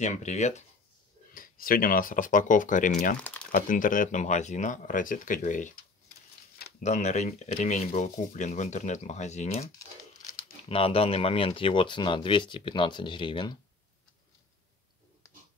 Всем привет! Сегодня у нас распаковка ремня от интернет-магазина Розетка.ua. Данный ремень был куплен в интернет-магазине. На данный момент его цена 215 гривен.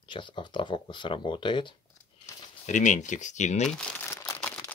Сейчас автофокус работает. Ремень текстильный.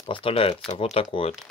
Поставляется вот такой вот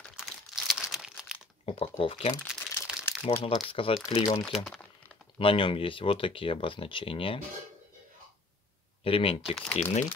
упаковке. Можно так сказать, клеенки. На нем есть вот такие обозначения. Ремень текстильный.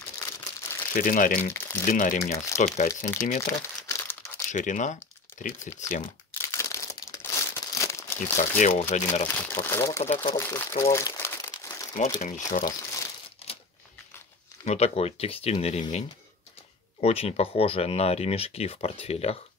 Ширина рем... длина ремня 105 сантиметров. Ширина 37. Итак, я его уже один раз распаковал, когда коробку вскрывал. Смотрим еще раз. Вот такой текстильный ремень. Очень похоже на ремешки в портфелях,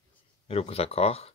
рюкзаках.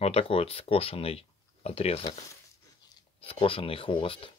Вот такой вот скошенный отрезок, скошенный хвост,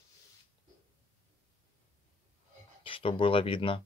что было видно.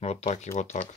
Вот так и вот так.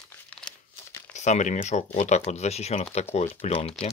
Сам ремешок вот так вот защищен в такой вот пленке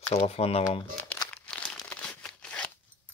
целлофановом.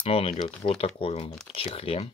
Он идет вот такой вот чехле.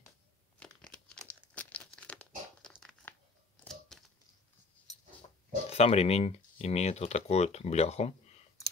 Сам ремень имеет вот такую вот бляху,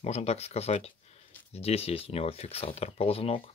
можно так сказать. Здесь есть у него фиксатор ползунок.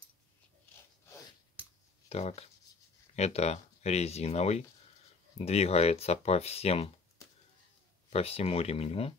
Так, это резиновый. Двигается по всем, по всему ремню.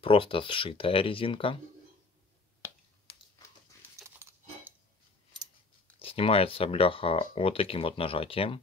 Просто сшитая резинка. Снимается бляха вот таким вот нажатием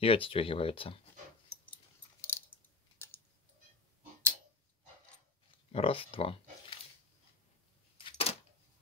и отстегивается. Раз, два.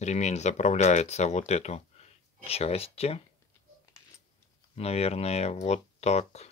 Ремень заправляется вот эту части. Наверное, вот так.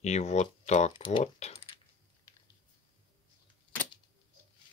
И вот так вот.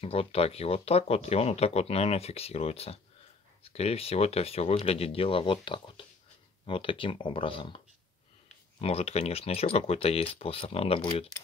Вот так и вот так вот. И он вот так вот, наверное, фиксируется. Скорее всего, это все выглядит дело вот так вот. Вот таким образом. Может, конечно, еще какой-то есть способ. Надо будет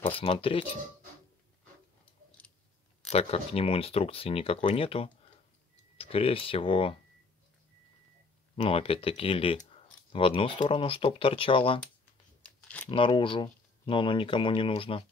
посмотреть так как к нему инструкции никакой нету, скорее всего, ну, опять-таки, или в одну сторону, чтоб торчало наружу, но оно никому не нужно.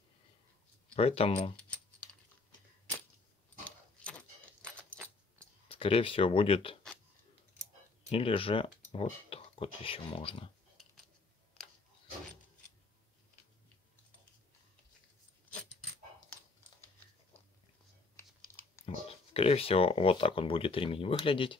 Поэтому, скорее всего, будет или же вот так вот еще можно. Вот. Скорее всего, вот так вот будет ремень выглядеть.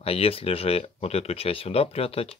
А если же вот эту часть сюда прятать,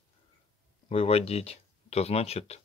выводить, то значит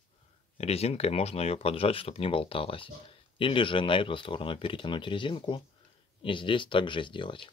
резинкой можно ее поджать, чтобы не болталась. Или же на эту сторону перетянуть резинку и здесь также сделать.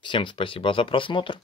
Всем спасибо за просмотр.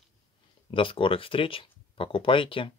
До скорых встреч. Покупайте,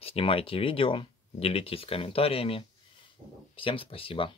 снимайте видео, делитесь комментариями. Всем спасибо.